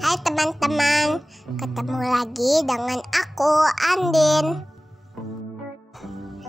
Hai teman-teman, ketemu lagi dengan aku Andin.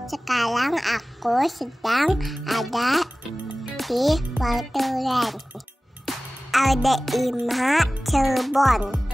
Sekarang aku sedang ada di Walturen. Ada Ima Cirebon.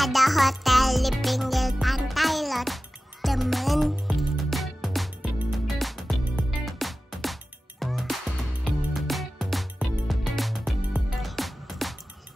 Ada hotel di pinggir pantai loh temen.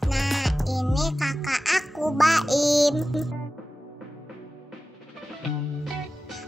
Nah ini kakak aku Baim.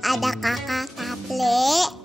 Ada kakak Table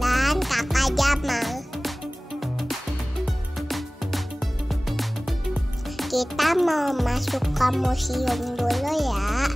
dan kakak Jamal kita mau masuk ke museum dulu ya.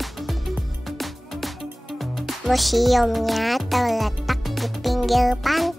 Museumnya terletak di pinggir pantai.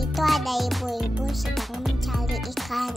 Itu ada ibu-ibu sedang mencari ikan.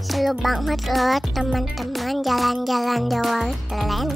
Seru banget loh teman-teman jalan-jalan di Waterland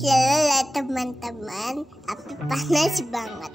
Seru lah teman-teman Tapi panas banget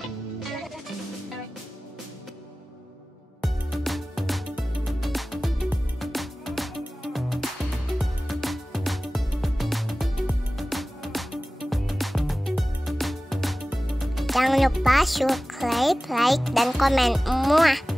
Jangan lupa subscribe, like, dan komen. Muah.